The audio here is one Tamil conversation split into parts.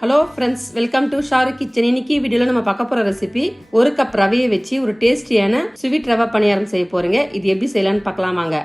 Hello friends welcome to Sharu kitchen இன்னைக்கு வீடியோவில் நம்ம பார்க்க போகிற ரெசிபி ஒரு கப் ரவையை வச்சு ஒரு டேஸ்டியான ஸ்வீட் ரவை பணியாரம் செய்ய போகிறீங்க இது எப்படி செய்யலாம்னு பார்க்கலாமாங்க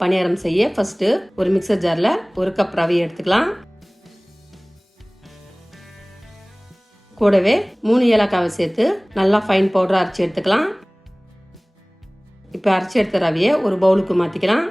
பணியாரம் செய்ய ஃபஸ்ட்டு ஒரு மிக்சர் ஜாரில் ஒரு கப் ரவையை எடுத்துக்கலாம். கூடவே மூணு ஏலக்காவை சேர்த்து நல்லா ஃபைன் பவுடராக அரைச்சி எடுத்துக்கலாம். இப்போ அரைச்சி எடுத்த ரவையை ஒரு பவுலுக்கு மாற்றிக்கலாம்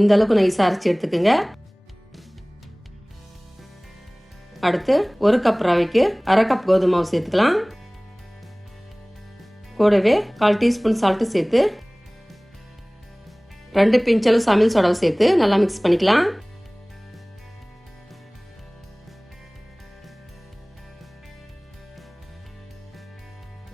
இந்த அளவுக்கு நைஸாக அரைச்சி எடுத்துக்கோங்க. அடுத்து ஒரு கப் ரவைக்கு அரை கப் கோதுமை மாவு சேர்த்துக்கலாம். கூடவே கால் டீஸ்பூன் சால்ட்டு சேர்த்து ரெண்டு பிஞ்சளவு சமையல் சோடாவை சேர்த்து நல்லா மிக்ஸ் பண்ணிக்கலாம்.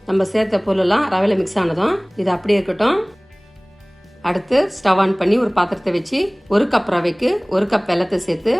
நம்ம சேர்த்த பொருளெல்லாம் ரவையில் மிக்ஸ் ஆனதும் இது அப்படியே இருக்கட்டும். அடுத்து ஸ்டவ் ஆன் பண்ணி ஒரு பாத்திரத்தை வச்சு ஒரு கப் ரவைக்கு ஒரு கப் வெள்ளத்தை சேர்த்து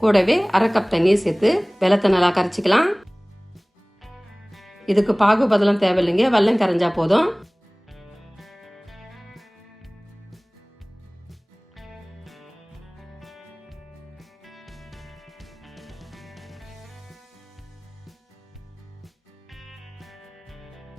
கூடவே அரை கப் தண்ணியை சேர்த்து வெள்ளத்தை நல்லா கரைச்சிக்கலாம். இதுக்கு பாகு பதிலாம் தேவையில்லைங்க. வெள்ளம் கரைஞ்சா போதும்.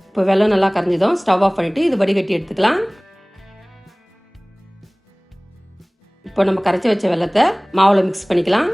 இப்போ வெள்ளம் நல்லா கரைஞ்சதும் ஸ்டவ் ஆஃப் பண்ணிவிட்டு இது வடிகட்டி எடுத்துக்கலாம். இப்போ நம்ம கரைச்சி வச்ச வெள்ளத்தை மாவில் மிக்ஸ் பண்ணிக்கலாம்.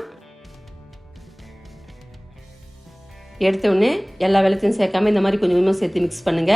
எடுத்த உடனே எல்லா வெள்ளத்தையும் சேர்க்காம இந்த மாதிரி கொஞ்சம் கொஞ்சமாக சேர்த்து மிக்ஸ் பண்ணுங்க.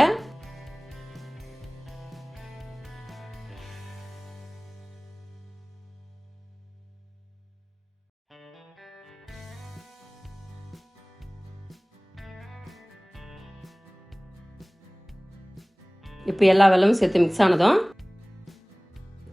இப்போ எல்லா வெள்ளமும் சேர்த்து மிக்ஸ் ஆனதும்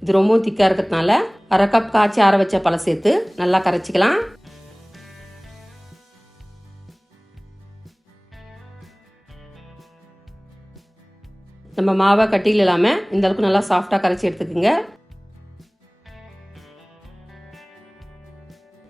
இது ரொம்பவும் திக்காக இருக்கிறதுனால அரை கப் காய்ச்சி ஆற வச்ச பழம் சேர்த்து நல்லா கரைச்சிக்கலாம். நம்ம மாவை கட்டியில் இல்லாமல் இந்த அளவுக்கு நல்லா சாஃப்டாக கரைச்சி எடுத்துக்கோங்க.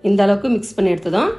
இந்த அளவுக்கு மிக்ஸ் பண்ணி எடுத்ததும்.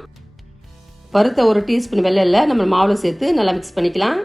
பருத்த ஒரு டீஸ்பூன் வெள்ளையில் நம்ம மாவில் சேர்த்து நல்லா மிக்ஸ் பண்ணிக்கலாம்.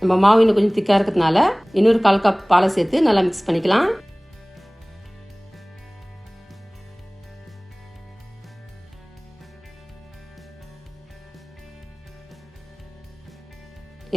நம்ம மாவு இன்னும் கொஞ்சம் திக்காக இருக்கிறதுனால இன்னொரு கால் கப் பாலை சேர்த்து நல்லா மிக்ஸ் பண்ணிக்கலாம்.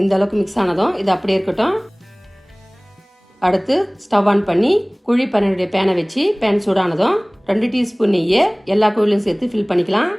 இந்த அளவுக்கு மிக்ஸ் ஆனதும் இது அப்படியே இருக்கட்டும். அடுத்து ஸ்டவ் ஆன் பண்ணி குழி பன்னெண்டுடைய பேனை வச்சு பேன் சூடானதும் ரெண்டு டீஸ்பூன் நெய்யை எல்லா கோயிலையும் சேர்த்து ஃபில் பண்ணிக்கலாம்.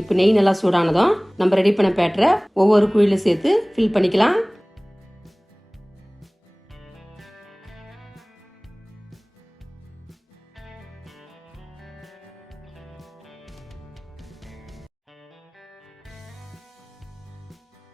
இப்போ நெய் நல்லா சூடானதும் நம்ம ரெடி பண்ண பேட்டரை ஒவ்வொரு குழியில் சேர்த்து ஃபில் பண்ணிக்கலாம்.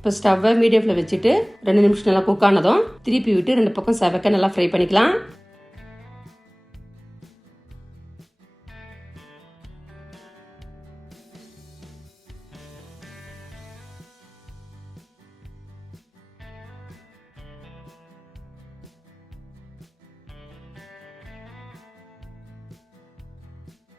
இப்போ ஸ்டவ்வை மீடியமில் வச்சுட்டு ரெண்டு நிமிஷம் நல்லா குக் ஆனதும் திருப்பி விட்டு ரெண்டு பக்கம் செவக்க நல்லா ஃப்ரை பண்ணிக்கலாம்.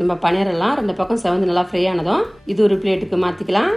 நம்ம பன்னீரெல்லாம் ரெண்டு பக்கம் செவந்து நல்லா ஃப்ரை ஆனதும் இது ஒரு பிளேட்டுக்கு மாற்றிக்கலாம்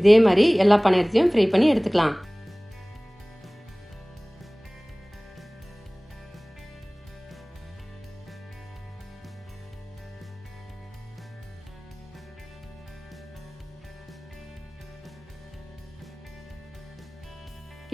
இதே மாதிரி எல்லா பன்னீரத்தையும் ஃப்ரை பண்ணி எடுத்துக்கலாம்.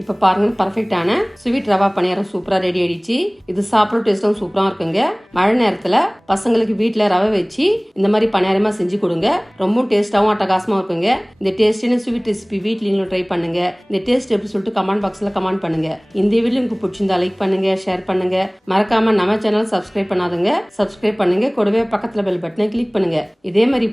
இப்போ பாருங்க பர்ஃபெக்டான ஸ்வீட் ரவா பணியாரம் சூப்பராக ரெடி ஆயிடுச்சு. இது சாப்பிட்ற டேஸ்ட்டும் சூப்பராக இருக்குங்க. மழை நேரத்தில் பசங்களுக்கு வீட்டில் ரவை வச்சு இந்த மாதிரி பணியாரமாக செஞ்சு கொடுங்க. ரொம்ப டேஸ்ட்டாகவும் அட்டகாசமாக இருக்குங்க. இந்த டேஸ்டின ஸ்வீட் ரெசிபி வீட்டில் நீங்களும் ட்ரை பண்ணுங்க. இந்த டேஸ்ட் எப்படி சொல்லிட்டு கமெண்ட் பாக்ஸில் கமெண்ட் பண்ணுங்க. இந்த வீடியோ உங்களுக்கு பிடிச்சிருந்தா லைக் பண்ணுங்க ஷேர் பண்ணுங்க. மறக்காம நம்ம சேனல் சப்ஸ்கிரைப் பண்ணாதுங்க. சப்ஸ்கிரைப் பண்ணுங்க. கூடவே பக்கத்தில் பெல் பட்டனை கிளிக் பண்ணுங்க. இதே மாதிரி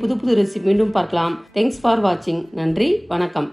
புது புது ரெசிபி மீண்டும் பார்க்கலாம். தேங்க்ஸ் ஃபார் வாட்சிங் நன்றி வணக்கம்.